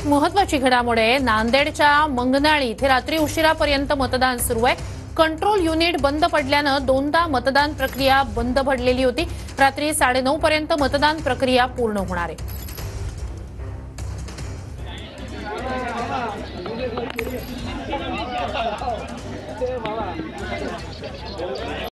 एक महत्वाची घडामोडी नांदेडच्या मंगनाळी इथे रात्री उशिरापर्यंत मतदान सुरू आहे. कंट्रोल युनिट बंद पडल्यानं दोनदा मतदान प्रक्रिया बंद पडलेली होती. रात्री साडेनऊ पर्यंत मतदान प्रक्रिया पूर्ण होणार आहे.